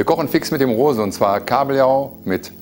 Wir kochen fix mit dem Rose und zwar Kabeljau mit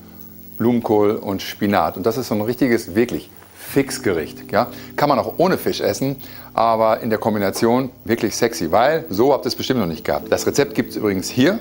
Blumenkohl und Spinat. Und das ist so ein richtiges, wirklich Fixgericht. Ja? Kann man auch ohne Fisch essen, aber in der Kombination wirklich sexy, weil so habt ihr es bestimmt noch nicht gehabt. Das Rezept gibt es übrigens hier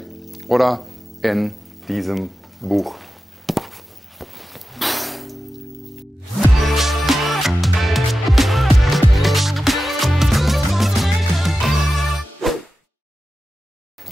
oder in diesem Buch.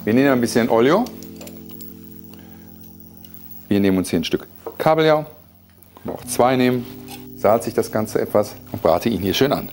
Wir nehmen ein bisschen Olio. Wir nehmen uns hier ein Stück Kabeljau. Können auch zwei nehmen. Salze ich das Ganze etwas und brate ihn hier schön an.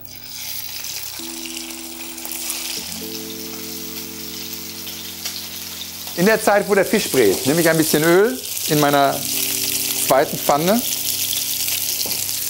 In der Zeit, wo der Fisch brät, nehme ich ein bisschen Öl in meiner zweiten Pfanne.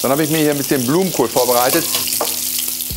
Dann habe ich mir hier ein bisschen Blumenkohl vorbereitet.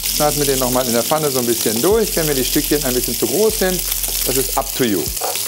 Schneiden wir den nochmal in der Pfanne so ein bisschen durch, wenn mir die Stückchen ein bisschen zu groß sind. Das ist up to you.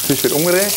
Fisch wird umgedreht.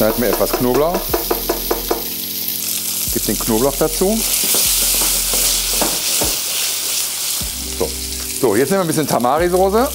Schneid mir etwas Knoblauch. Gib den Knoblauch dazu. So, so jetzt nehmen wir ein bisschen Tamari-Soße.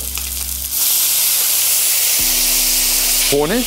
Honig.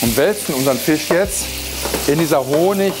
Und wälzen unseren Fisch jetzt in dieser Honig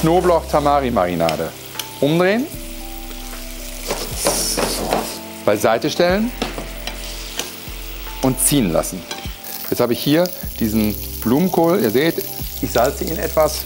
Knoblauch-Tamari-Marinade. Umdrehen. Beiseite stellen. Und ziehen lassen. Jetzt habe ich hier diesen Blumenkohl. Ihr seht, ich salze ihn etwas.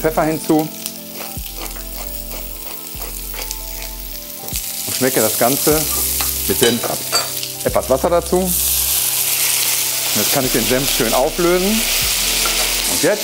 Pfeffer hinzu. Und schmecke das Ganze mit Senf ab. Etwas Wasser dazu. Und jetzt kann ich den Senf schön auflösen. Und jetzt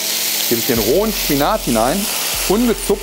gebe ich den rohen Spinat hinein, ungezupft.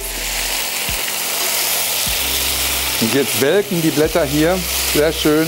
Und jetzt welken die Blätter hier sehr schön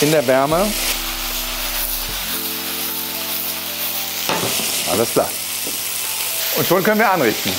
in der Wärme. Alles klar. Und schon können wir anrichten.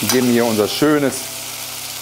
Wir geben hier unser schönes,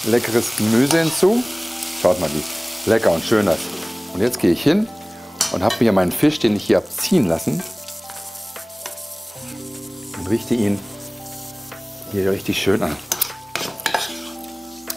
leckeres Gemüse hinzu. Schaut mal, wie lecker und schön das. Und jetzt gehe ich hin und habe mir meinen Fisch, den ich hier abziehen lassen, und richte ihn hier richtig schön an.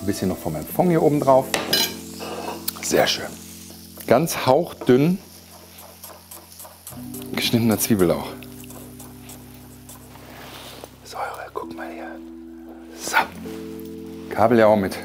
Bisschen noch von meinem Fond hier oben drauf. Sehr schön. Ganz hauchdünn geschnittener Zwiebellauch. Säure, guck mal hier. So. Kabeljau mit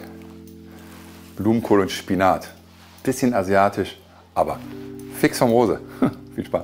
Blumenkohl und Spinat. Bisschen asiatisch, aber fix vom Rose. Viel Spaß.